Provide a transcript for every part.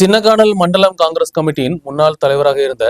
சின்னகானல் மண்டலம் காங்கிரஸ் கமிட்டியின் முன்னாள் தலைவராக இருந்த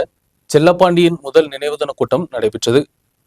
செல்லப்பாண்டியின் முதல் நினைவு தின கூட்டம் நடைபெற்றது.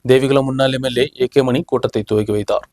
தேவிகுளம் முன்னாள் எம்எல்ஏ ஏ கே மணி கூட்டத்தை துவக்கி வைத்தார்.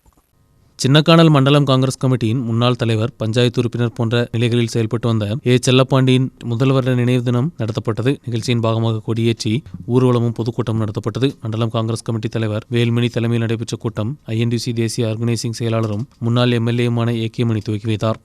சின்னக்கானல் மண்டலம் காங்கிரஸ் கமிட்டியின் முன்னாள் தலைவர் பஞ்சாயத்து உறுப்பினர் போன்ற நிலைகளில் செயல்பட்டு வந்த ஏ செல்லப்பாண்டியின் முதல் வருட நினைவு தினம் நடத்தப்பட்டது. நிகழ்ச்சியின் பாகமாக கொடியேற்றி ஊர்வலமும் பொதுக்கூட்டம் நடத்தப்பட்டது. மண்டலம் காங்கிரஸ் கமிட்டி தலைவர் வேல்மணி தலைமையில் நடைபெற்ற கூட்டம் ஐஎன்டிசி தேசிய ஆர்கனைசிங் செயலாளரும் முன்னாள் எம்எல்ஏயுமான ஏ கே மணி துவக்கி வைத்தார்.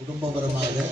குடும்பபரமாக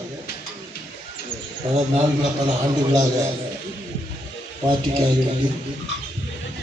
பல நாள்களாக பல ஆண்டுகளாக பார்ட்டிக்காக இருந்து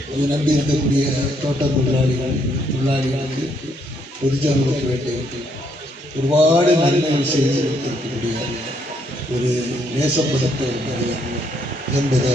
அதை நம்பி இருக்கக்கூடிய தோட்ட தொழிலாளிகள் தொழிலாளிகளுக்கு பொதுஜனங்களுக்கு வேண்டிய ஒருபாடு நன்மைகள் செய்து கொடுத்திருக்கக்கூடிய ஒரு நேசப்படுத்த ஒரு என்பதை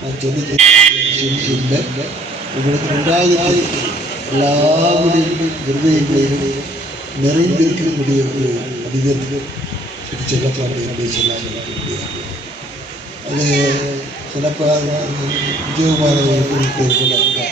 நான் சொல்லி இல்லை உங்களுக்கு ரெண்டாவது தெரியும். எல்லாருடைய நிறைந்திருக்கக்கூடிய ஒரு மனிதன் திரு செல்லப்பாண்டி என்று சொல்லாமல் முடியாது அது சிறப்பாக விஜயகுமார் அவர்கள்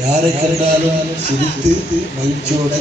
யாரை கண்டாலும் சிரித்து மகிழ்ச்சியோட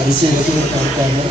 அரசியலுக்கு பார்க்காம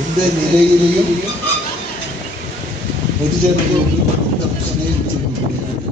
எந்த நிலையிலையும் பொதுஜனங்களோடு எந்த சிநேகித்திருக்க முடியாது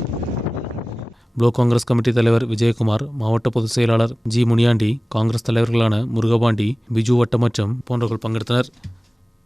ப்ளோக் காங்கிரஸ் கமிட்டி தலைவர் விஜயகுமார் மாவட்ட பொதுச் செயலாளர் ஜி முனியாண்டி காங்கிரஸ் தலைவர்களான முருகபாண்டி பிஜு வட்டமற்றம் போன்றவர்கள் பங்கெடுத்தனர்.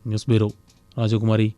நியூஸ் பீரோ राजकुमारी।